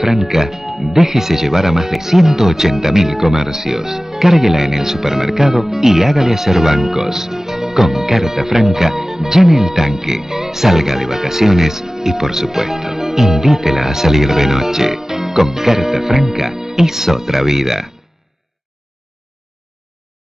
franca, déjese llevar a más de 180.000 comercios. Cárguela en el supermercado y hágale hacer bancos. Con carta franca, llene el tanque, salga de vacaciones y por supuesto, invítela a salir de noche. Con carta franca es otra vida.